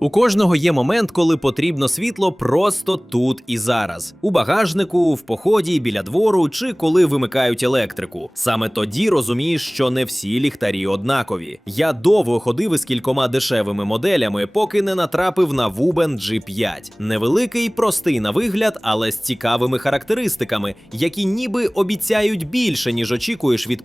У кожного є момент, коли потрібно світло просто тут і зараз. У багажнику, в поході, біля двору чи коли вимикають електрику. Саме тоді розумієш, що не всі ліхтарі однакові. Я довго ходив із кількома дешевими моделями, поки не натрапив на Wuben G5. Невеликий, простий на вигляд, але з цікавими характеристиками, які ніби обіцяють більше, ніж очікуєш від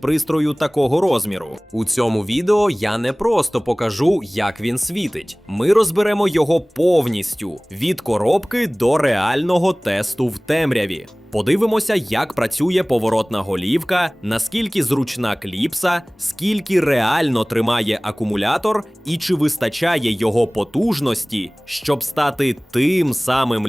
пристрою такого розміру. У цьому відео я не просто покажу, як він світить. Ми розберемо його повністю від коробки до реального тесту в темряві. Подивимося, як працює поворотна голівка, наскільки зручна кліпса, скільки реально тримає акумулятор і чи вистачає його потужності, щоб стати тим самим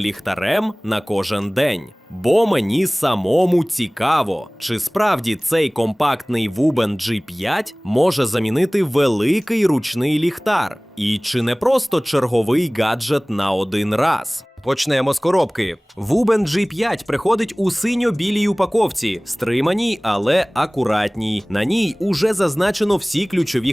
ліхтарем на кожен день. Бо мені самому цікаво, чи справді цей компактний Wuben G5 може замінити великий ручний ліхтар, і чи не просто черговий гаджет на один раз. Почнемо з коробки. Wuben G5 приходить у синьо-білій упаковці, стриманій, але акуратній. На ній уже зазначено всі ключові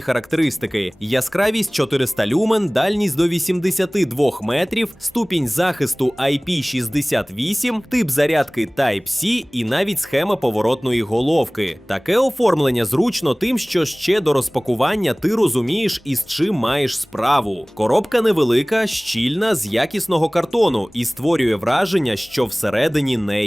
характеристики: яскравість 400 люмен, дальність до 82 метрів, ступінь захисту IP68, тип зарядки Type-C і навіть схема поворотної головки. Таке оформлення зручно тим, що ще до розпакування ти розумієш, із чим маєш справу. Коробка невелика, щільна з якісного картону і створює враження, що всередині не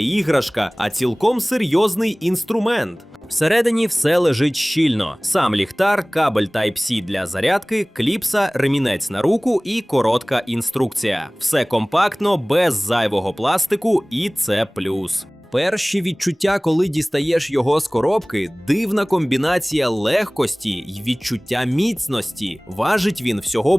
іграшка, а цілком серйозний інструмент. Всередині все лежить щільно: сам ліхтар, кабель Type-C для зарядки, кліпса, ремінець на руку і коротка інструкція. Все компактно, без зайвого пластику, і це плюс. Перші відчуття, коли дістаєш його з коробки, дивна комбінація легкості й відчуття міцності. Важить він всього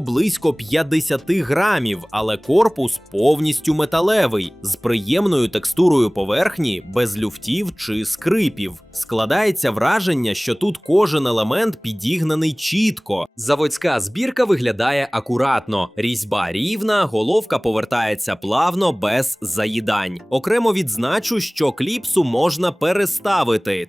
близько 50 грамів, але корпус повністю металевий, з приємною текстурою поверхні, без люфтів чи скрипів. Складається враження, що тут кожен елемент підігнаний чітко. Заводська збірка виглядає акуратно, різьба рівна, головка повертається плавно без заїдань. Окремо відзначу, що кліпсу можна переставити,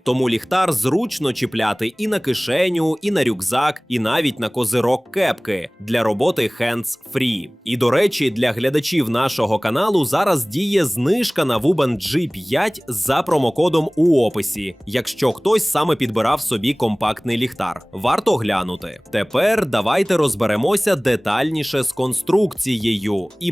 тому ліхтар зручно чіпляти і на кишеню, і на рюкзак, і навіть на козирок кепки для роботи hands free. І до речі, для глядачів нашого каналу зараз діє знижка на Wuben G5 за промокодом у описі. Якщо хтось саме підбирав собі компактний ліхтар, варто глянути. Тепер давайте розберемося детальніше з конструкцією і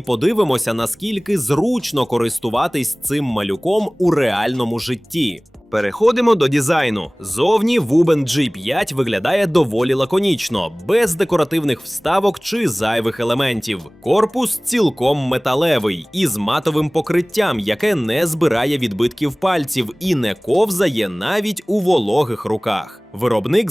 подивимося, наскільки зручно користуватись цим малюком у реальному житті. Переходимо до дизайну. Зовні Wuben G5 виглядає доволі лаконічно, без декоративних вставок чи зайвих елементів. Корпус цілком металевий із матовим покриттям, яке не збирає відбитків пальців і не ковзає навіть у вологих руках. Виробник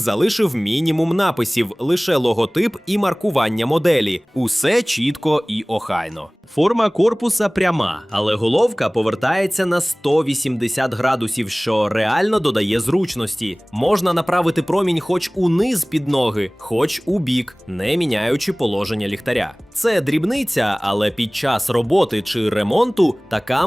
залишив мінімум написів, лише логотип і маркування моделі. Усе чітко і охайно. Форма корпуса пряма, але головка повертається на 180 градусів, що реально додає зручності. Можна направити промінь хоч униз під ноги, хоч у бік, не міняючи положення ліхтаря. Це дрібниця, але під час роботи чи ремонту така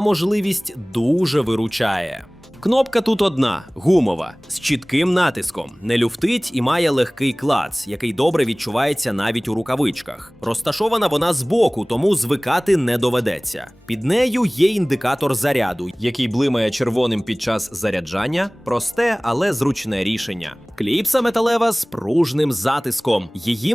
можливість дуже виручає. Кнопка тут одна, гумова, з чітким натиском, не люфтить і має легкий клац, який добре відчувається навіть у рукавичках. Розташована вона збоку, тому звикати не доведеться. Під нею є індикатор заряду, який блимає червоним під час заряджання. Просте, але зручне рішення. Кліпса металева з пружним затиском. Її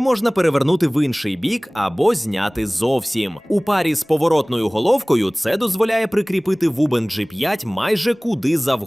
можна перевернути в інший бік або зняти зовсім. У парі з поворотною головкою це дозволяє прикріпити Wuben G5 майже куди завгодно: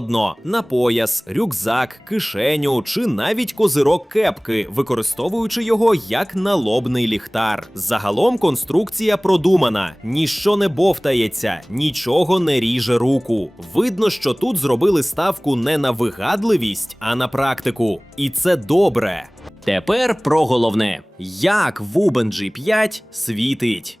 на пояс, рюкзак, кишеню чи навіть козирок кепки, використовуючи його як налобний ліхтар. Загалом конструкція продумана, ніщо не бовтається, нічого не ріже руку. Видно, що тут зробили ставку не на вигадливість, а на практику. І це добре. Тепер про головне: як Wuben G5 світить.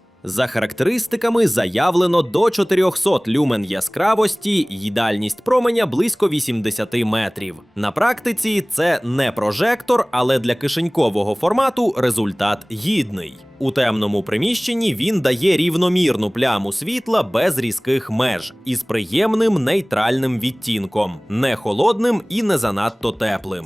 За характеристиками заявлено до 400 люмен яскравості і дальність променя близько 80 метрів. На практиці це не прожектор, але для кишенькового формату результат гідний. У темному приміщенні він дає рівномірну пляму світла без різких меж із приємним нейтральним відтінком, не холодним і не занадто теплим.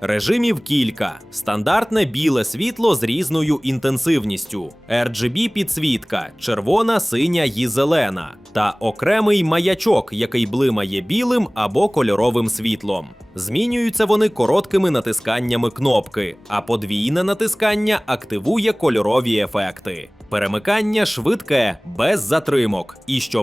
Режимів кілька: стандартне біле світло з різною інтенсивністю, RGB підсвітка, червона, синя і зелена, та окремий маячок, який блимає білим або кольоровим світлом. Змінюються вони короткими натисканнями кнопки, а подвійне натискання активує кольорові ефекти. Перемикання швидке, без затримок. І що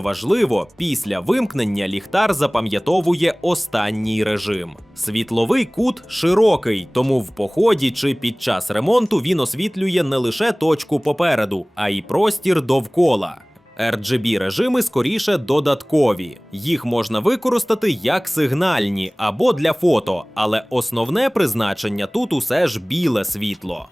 важливо, після вимкнення ліхтар запам'ятовує останній режим. Світловий кут широкий, тому в поході чи під час ремонту він освітлює не лише точку попереду, а й простір довкола. RGB режими скоріше додаткові. Їх можна використати як сигнальні або для фото, але основне призначення тут усе ж біле світло.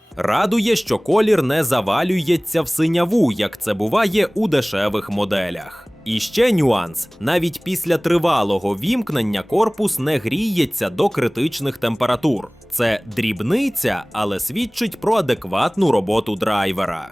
Радує, що колір не завалюється в синяву, як це буває у дешевих моделях. І ще нюанс: навіть після тривалого вімкнення корпус не гріється до критичних температур. Це дрібниця, але свідчить про адекватну роботу драйвера.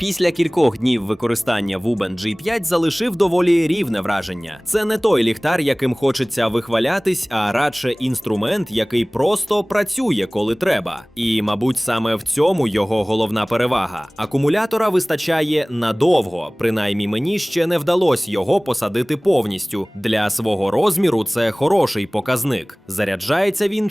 Після кількох днів використання Wuben G5 залишив доволі рівне враження. Це не той ліхтар, яким хочеться вихвалятись, а радше інструмент, який просто працює, коли треба. І, мабуть, саме в цьому його головна перевага. Акумулятора вистачає надовго, принаймні мені ще не вдалося його посадити повністю. Для свого розміру це хороший показник. Заряджається він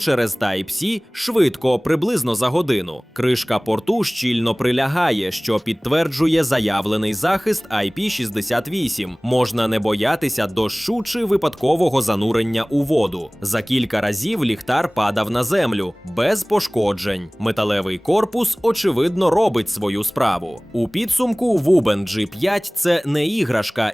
через Type-C швидко, приблизно за годину. Кришка порту щільно прилягає, що підтверджує заявлений захист IP68. Можна не боятися дощу чи випадкового занурення у воду. За кілька разів ліхтар падав на землю без пошкоджень. Металевий корпус очевидно робить свою справу. У підсумку Wuben G5 – це не іграшка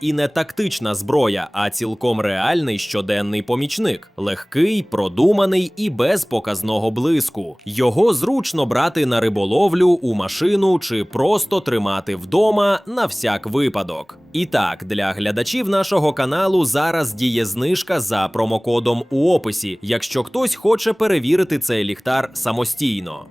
і не тактична зброя, а цілком реальний щоденний помічник. Легкий, продуманий і без показного блиску. Його зручно брати на риболовлю, у машину чи просто тримати вдома на всяк випадок. І так, для глядачів нашого каналу зараз діє знижка за промокодом у описі, якщо хтось хоче перевірити цей ліхтар самостійно.